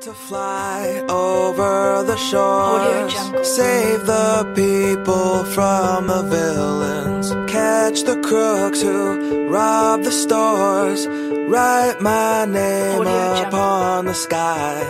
to fly over the shores, save the people from the villains, catch the crooks who rob the stores, write my name upon the sky,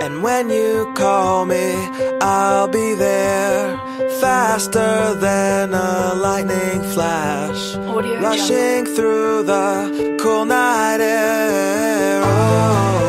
and when you call me, I'll be there, faster than a lightning flash, rushing through the cool night air. Oh.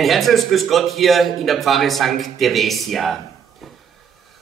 Ein herzliches Grüß Gott hier in der Pfarre St. Theresia.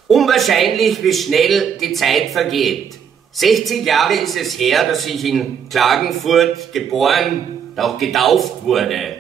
Unwahrscheinlich, wie schnell die Zeit vergeht. 60 Jahre ist es her, dass ich in Klagenfurt geboren und auch getauft wurde.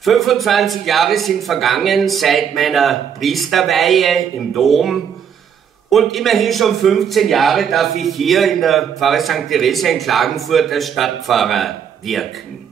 25 Jahre sind vergangen seit meiner Priesterweihe im Dom und immerhin schon 15 Jahre darf ich hier in der Pfarre St. Theresia in Klagenfurt als Stadtpfarrer wirken.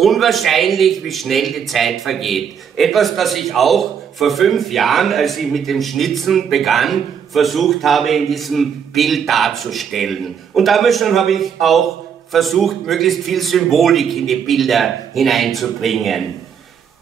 Unwahrscheinlich, wie schnell die Zeit vergeht. Etwas, das ich auch vor fünf Jahren, als ich mit dem Schnitzen begann, versucht habe, in diesem Bild darzustellen. Und damals schon habe ich auch versucht, möglichst viel Symbolik in die Bilder hineinzubringen.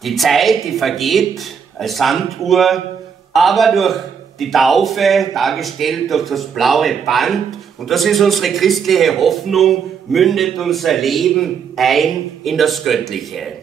Die Zeit, die vergeht als Sanduhr, aber durch die Taufe, dargestellt durch das blaue Band, und das ist unsere christliche Hoffnung, mündet unser Leben ein in das Göttliche.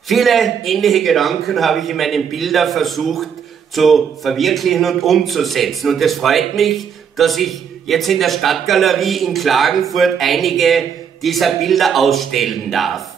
Viele ähnliche Gedanken habe ich in meinen Bildern versucht zu verwirklichen und umzusetzen. Und es freut mich, dass ich jetzt in der Stadtgalerie in Klagenfurt einige dieser Bilder ausstellen darf.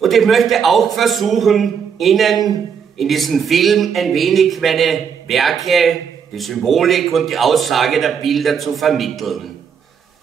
Und ich möchte auch versuchen, Ihnen in diesem Film ein wenig meine Werke, die Symbolik und die Aussage der Bilder zu vermitteln.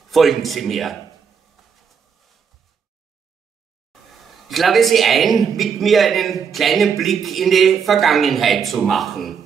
Folgen Sie mir. Ich lade Sie ein, mit mir einen kleinen Blick in die Vergangenheit zu machen.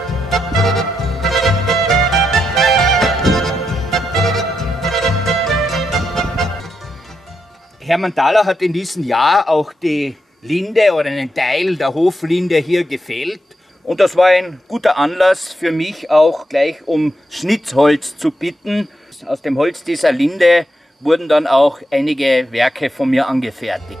Hermann Thaler hat in diesem Jahr auch die Linde oder einen Teil der Hoflinde hier gefällt. Und das war ein guter Anlass für mich auch gleich um Schnitzholz zu bitten. Aus dem Holz dieser Linde wurden dann auch einige Werke von mir angefertigt.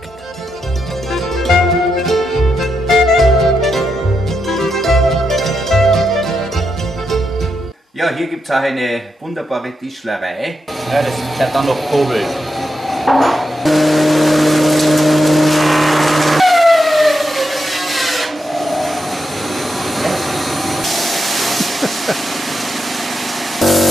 Ja, hier gibt es auch eine wunderbare Tischlerei. Ja, das ist ja dann noch Kobel.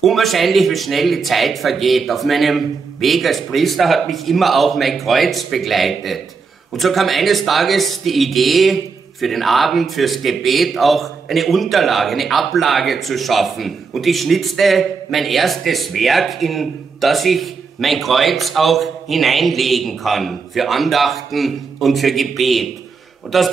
Unwahrscheinlich, wie schnell die Zeit vergeht. Auf meinem Weg als Priester hat mich immer auch mein Kreuz begleitet. Und so kam eines Tages die Idee, für den Abend, fürs Gebet auch eine Unterlage, eine Ablage zu schaffen. Und ich schnitzte mein erstes Werk, in das ich mein Kreuz auch hineinlegen kann, für Andachten und für Gebet. Und aus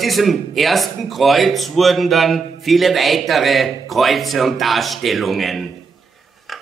diesem ersten Kreuz wurden dann viele weitere Kreuze und Darstellungen.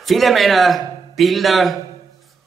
Viele meiner Bilder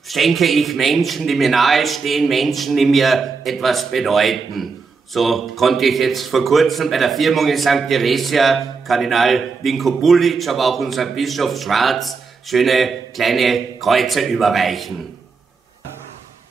schenke ich Menschen, die mir nahestehen, Menschen, die mir etwas bedeuten. So konnte ich jetzt vor kurzem bei der Firmung in St. Theresia Kardinal Vinko Bulic, aber auch unser Bischof Schwarz schöne kleine Kreuze überreichen.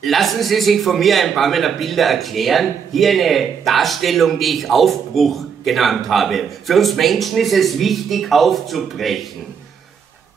Lassen Sie sich von mir ein paar meiner Bilder erklären. Hier eine Darstellung, die ich Aufbruch genannt habe. Für uns Menschen ist es wichtig, aufzubrechen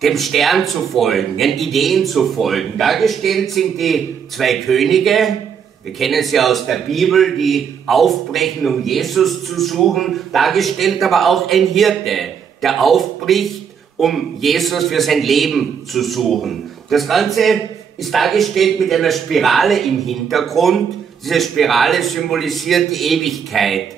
dem Stern zu folgen, den Ideen zu folgen. Dargestellt sind die zwei Könige, wir kennen sie aus der Bibel, die aufbrechen, um Jesus zu suchen. Dargestellt aber auch ein Hirte, der aufbricht, um Jesus für sein Leben zu suchen. Das Ganze ist dargestellt mit einer Spirale im Hintergrund. Diese Spirale symbolisiert die Ewigkeit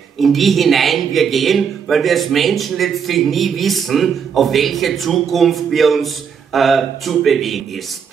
in die hinein wir gehen, weil wir als Menschen letztlich nie wissen, auf welche Zukunft wir uns äh, zu bewegen ist.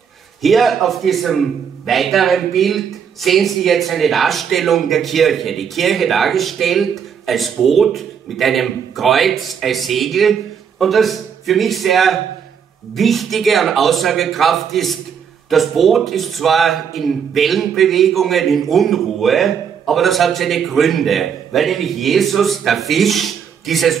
Hier auf diesem weiteren Bild sehen Sie jetzt eine Darstellung der Kirche. Die Kirche dargestellt als Boot mit einem Kreuz als Segel. Und das für mich sehr wichtige und Aussagekraft ist, das Boot ist zwar in Wellenbewegungen, in Unruhe, aber das hat seine Gründe, weil nämlich Jesus, der Fisch, dieses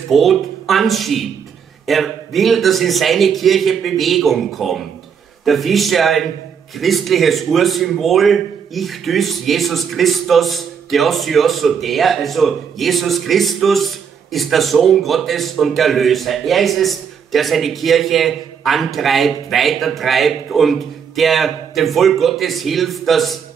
Boot anschiebt. Er will, dass in seine Kirche Bewegung kommt. Der Fisch ist ein christliches Ursymbol, ich düs, Jesus Christus, Theosios der, also Jesus Christus ist der Sohn Gottes und der Löser. Er ist es, der seine Kirche antreibt, weitertreibt und der dem Volk Gottes hilft, das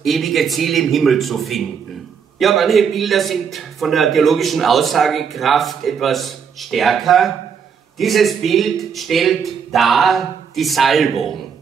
ewige Ziel im Himmel zu finden. Ja, manche Bilder sind von der theologischen Aussagekraft etwas stärker. Dieses Bild stellt dar die Salbung.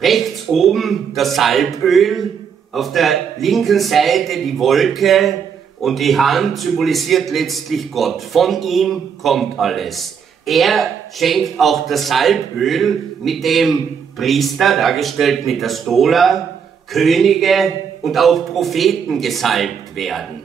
Rechts oben das Salböl, auf der linken Seite die Wolke und die Hand symbolisiert letztlich Gott. Von ihm kommt alles. Er schenkt auch das Salböl, mit dem Priester, dargestellt mit der Stola, Könige und auch Propheten gesalbt werden.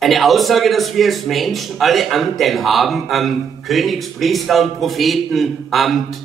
Eine Aussage, dass wir als Menschen alle Anteil haben am Königspriester und Prophetenamt.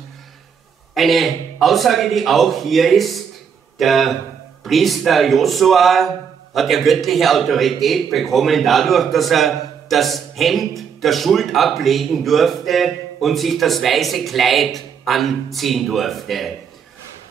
Eine Aussage, die auch hier ist, der Priester Josua hat ja göttliche Autorität bekommen dadurch, dass er das Hemd der Schuld ablegen durfte und sich das weiße Kleid anziehen durfte.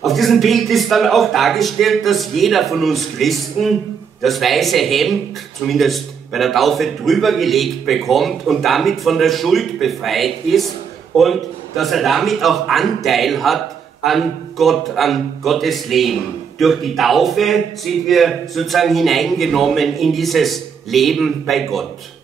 Auf diesem Bild ist dann auch dargestellt, dass jeder von uns Christen das weiße Hemd, zumindest bei der Taufe drüber gelegt bekommt und damit von der Schuld befreit ist und dass er damit auch Anteil hat an Gott, an Gottes Leben. Durch die Taufe sind wir sozusagen hineingenommen in dieses Leben bei Gott.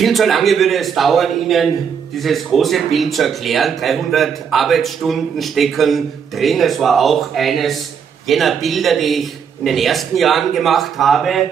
Viel zu lange würde es dauern, Ihnen dieses große Bild zu erklären. 300 Arbeitsstunden stecken drin. Es war auch eines jener Bilder, die ich in den ersten Jahren gemacht habe.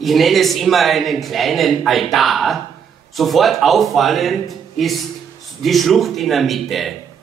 Ich nenne es immer einen kleinen Altar. Sofort auffallend ist die Schlucht in der Mitte.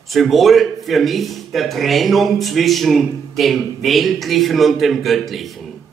Symbol für mich der Trennung zwischen dem Weltlichen und dem Göttlichen.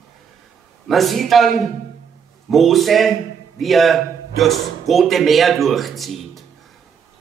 Man sieht dann Mose, wie er durchs Rote Meer durchzieht.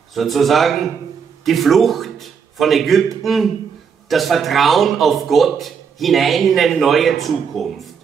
Sozusagen die Flucht von Ägypten, das Vertrauen auf Gott hinein in eine neue Zukunft.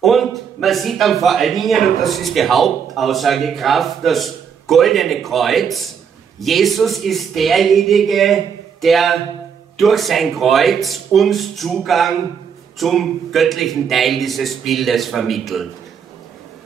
Und man sieht dann vor allen Dingen, und das ist die Hauptaussagekraft, das goldene Kreuz. Jesus ist derjenige, der durch sein Kreuz uns Zugang zum göttlichen Teil dieses Bildes vermittelt.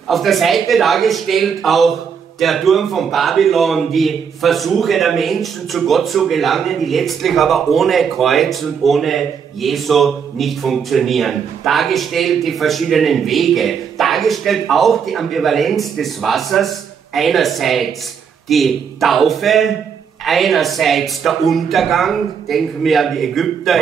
Auf der Seite dargestellt auch der Turm von Babylon, die Versuche der Menschen zu Gott zu gelangen, die letztlich aber ohne Kreuz und ohne Jesu nicht funktionieren. Dargestellt die verschiedenen Wege, dargestellt auch die Ambivalenz des Wassers, einerseits die Taufe, einerseits der Untergang, denken wir an die Ägypter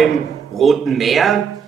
im Roten Meer,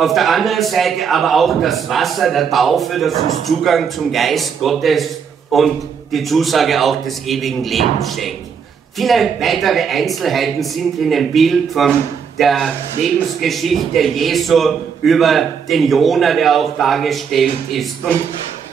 auf der anderen Seite aber auch das Wasser der Taufe, das uns Zugang zum Geist Gottes und die Zusage auch des ewigen Lebens schenkt. Viele weitere Einzelheiten sind in dem Bild von der Lebensgeschichte Jesu über den Jona, der auch dargestellt ist. Und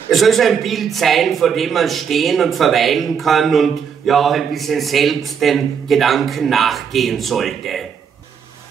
es soll so ein Bild sein, vor dem man stehen und verweilen kann und ja auch ein bisschen selbst den Gedanken nachgehen sollte.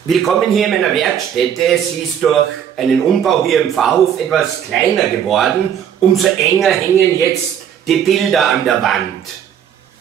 Willkommen hier in meiner Werkstätte. Sie ist durch einen Umbau hier im Pfarrhof etwas kleiner geworden. Umso enger hängen jetzt die Bilder an der Wand.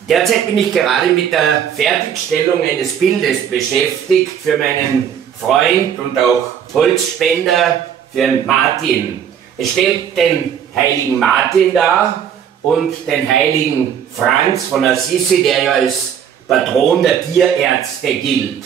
Derzeit bin ich gerade mit der Fertigstellung eines Bildes beschäftigt für meinen Freund und auch Holzspender, für Martin. Es stellt den heiligen Martin dar und den heiligen Franz von Assisi, der ja als Patron der Tierärzte gilt.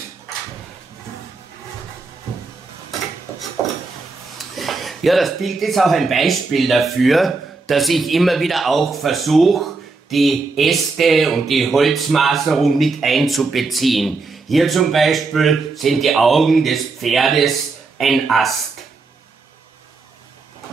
Ja, das Bild ist auch ein Beispiel dafür, dass ich immer wieder auch versuche, die Äste und die Holzmaserung mit einzubeziehen. Hier zum Beispiel sind die Augen des Pferdes ein Ast.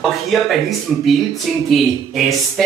Auch hier bei diesem Bild sind die Äste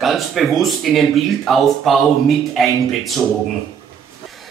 ganz bewusst in den Bildaufbau mit einbezogen.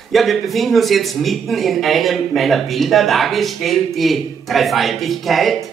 Ja, wir befinden uns jetzt mitten in einem meiner Bilder, dargestellt die Dreifaltigkeit.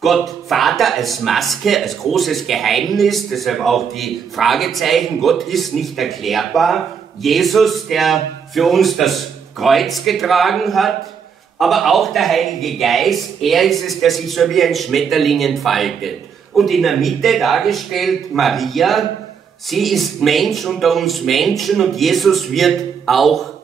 Gott Vater als Maske, als großes Geheimnis, deshalb auch die Fragezeichen, Gott ist nicht erklärbar. Jesus, der für uns das Kreuz getragen hat aber auch der Heilige Geist, er ist es, der sich so wie ein Schmetterling entfaltet. Und in der Mitte dargestellt Maria, sie ist Mensch unter uns Menschen und Jesus wird auch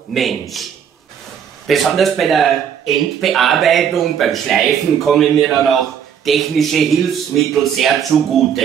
Mensch. Besonders bei der Endbearbeitung, beim Schleifen kommen mir dann auch technische Hilfsmittel sehr zugute.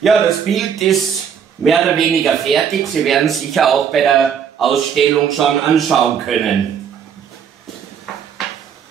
Ja, das Bild ist mehr oder weniger fertig. Sie werden sicher auch bei der Ausstellung schon anschauen können.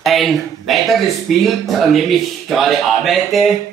Ein weiteres Bild, an dem ich gerade arbeite,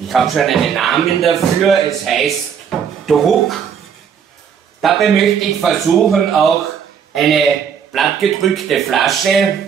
ich habe schon einen Namen dafür, es heißt Druck. Dabei möchte ich versuchen, auch eine plattgedrückte Flasche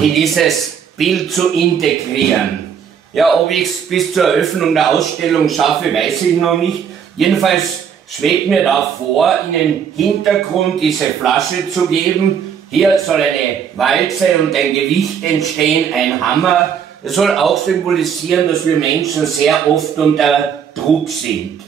in dieses Bild zu integrieren. Ja, ob ich es bis zur Eröffnung der Ausstellung schaffe, weiß ich noch nicht. Jedenfalls schwebt mir da vor, in den Hintergrund diese Flasche zu geben. Hier soll eine Walze und ein Gewicht entstehen, ein Hammer. Es soll auch symbolisieren, dass wir Menschen sehr oft unter Druck sind.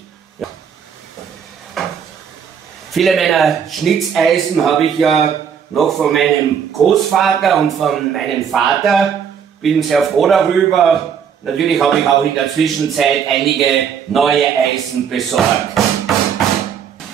Viele meiner Schnitzeisen habe ich ja noch von meinem Großvater und von meinem Vater. Bin sehr froh darüber, Natürlich habe ich auch in der Zwischenzeit einige neue Eisen besorgt.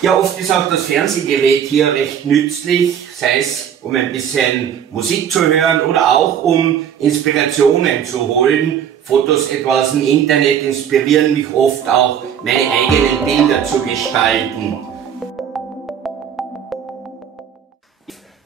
Ja, oft ist auch das Fernsehgerät hier recht nützlich, sei es um ein bisschen Musik zu hören oder auch um Inspirationen zu holen. Fotos etwa aus dem Internet inspirieren mich oft auch, meine eigenen Bilder zu gestalten.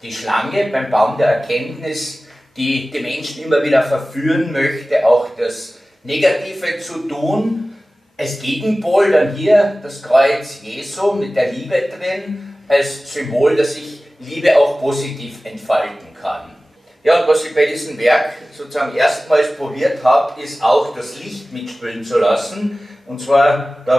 Die Schlange beim Baum der Erkenntnis die die Menschen immer wieder verführen möchte, auch das Negative zu tun. Als Gegenpol dann hier das Kreuz Jesu mit der Liebe drin, als Symbol, dass sich Liebe auch positiv entfalten kann. Ja, und was ich bei diesem Werk sozusagen erstmals probiert habe, ist auch das Licht mitspielen zu lassen. Und zwar, da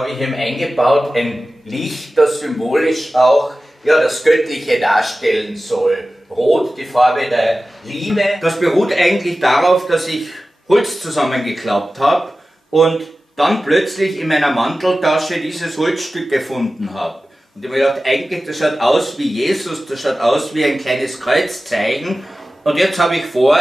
habe ich eben eingebaut ein Licht, das symbolisch auch ja, das Göttliche darstellen soll. Rot, die Farbe der Liebe. Das beruht eigentlich darauf, dass ich Holz zusammengeklappt habe und dann plötzlich in meiner Manteltasche dieses Holzstück gefunden habe. Und ich habe gedacht, eigentlich, das schaut aus wie Jesus, das schaut aus wie ein kleines Kreuzzeichen. Und jetzt habe ich vor,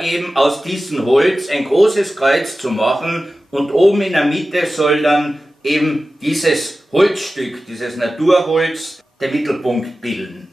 eben aus diesem Holz ein großes Kreuz zu machen und oben in der Mitte soll dann eben dieses Holzstück, dieses Naturholz, der Mittelpunkt bilden.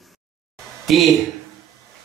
Die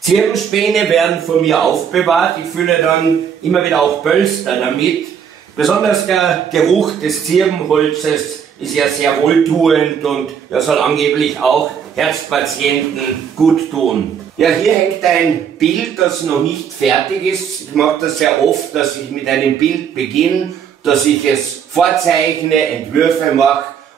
Zirkenspäne werden von mir aufbewahrt. Ich fülle dann immer wieder auch Pölster damit. Besonders der Geruch des Zirbenholzes ist ja sehr wohltuend und er soll angeblich auch Herzpatienten gut tun. Ja, hier hängt ein Bild, das noch nicht fertig ist. Ich mache das sehr oft, dass ich mit einem Bild beginne, dass ich es vorzeichne, Entwürfe mache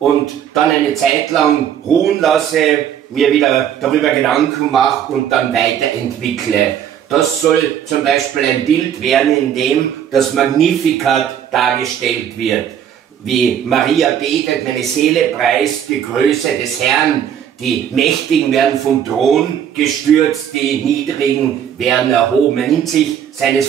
und dann eine Zeit lang ruhen lasse, mir wieder darüber Gedanken mache und dann weiterentwickle. Das soll zum Beispiel ein Bild werden, in dem das Magnificat dargestellt wird. Wie Maria betet, meine Seele preist die Größe des Herrn, die Mächtigen werden vom Thron gestürzt, die Niedrigen werden erhoben. Er nimmt sich seines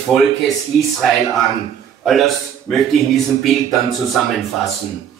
Volkes Israel an. Alles möchte ich in diesem Bild dann zusammenfassen.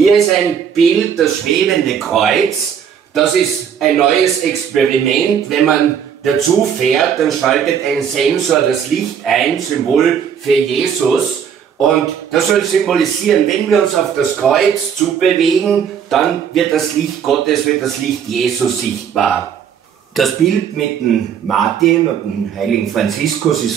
Hier ist ein Bild, das schwebende Kreuz, das ist ein neues Experiment. Wenn man dazu fährt, dann schaltet ein Sensor das Licht ein, Symbol für Jesus. Und das soll symbolisieren, wenn wir uns auf das Kreuz zubewegen, dann wird das Licht Gottes, wird das Licht Jesus sichtbar. Das Bild mit dem Martin und dem heiligen Franziskus ist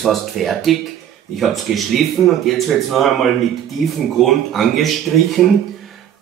fast fertig. Ich habe es geschliffen und jetzt wird es noch einmal mit tiefem Grund angestrichen.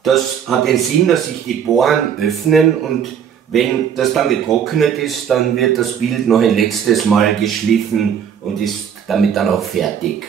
Das hat den Sinn, dass sich die Poren öffnen und wenn das dann getrocknet ist, dann wird das Bild noch ein letztes Mal geschliffen und ist damit dann auch fertig.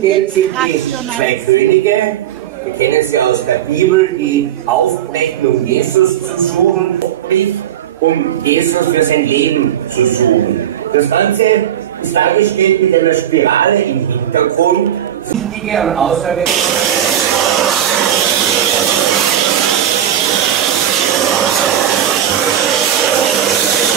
Die zwei Könige, wir kennen sie aus der Bibel, die aufbrechen, um Jesus zu suchen, um Jesus für sein Leben zu suchen. Das Ganze ist dargestellt mit einer Spirale im Hintergrund. Wichtige und außergewöhnliche